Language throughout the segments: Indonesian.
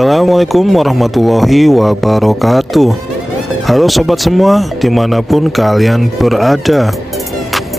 Assalamualaikum warahmatullahi wabarakatuh. Halo sobat semua di mana pun kalian berada.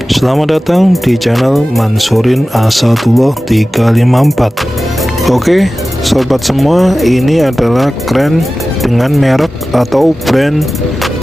Selamat datang di channel Mansurin Asadullah 354 Oke sobat semua ini adalah kren dengan merek atau brand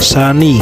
Sani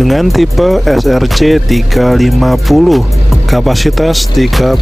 dengan tipe SRC 350 kapasitas 35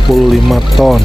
ton.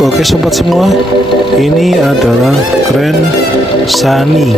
Oke sobat semua, ini adalah kren Sani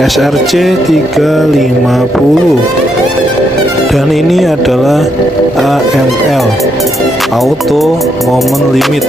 SRC 350 dan ini adalah AML Auto Moment Limit.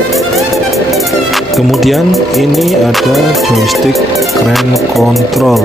Kemudian ini ada joystick kren control.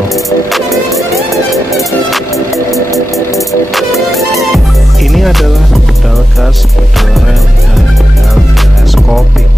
Ini adalah pedal gas, pedal rem, dan pedal teleskopik.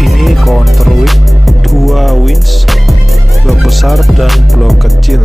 Ini counterweight 2 winch blok besar dan blok kecil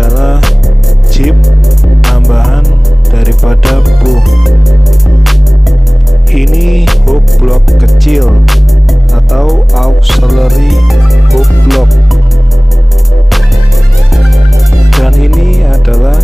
adalah jeep tambahan daripada boom ini hook block kecil atau auxiliary hook block. Dan ini adalah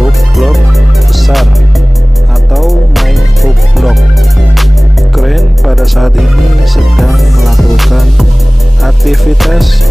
hook block besar atau main hook block. Keren pada saat ini sedang melakukan aktivitas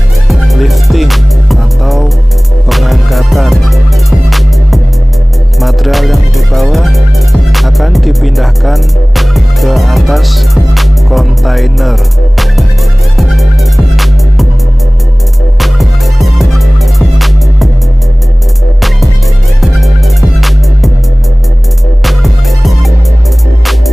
dipindahkan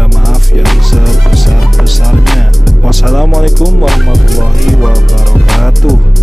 minta maaf yang sebesar-besarnya. Wassalamualaikum warahmatullahi wabarakatuh.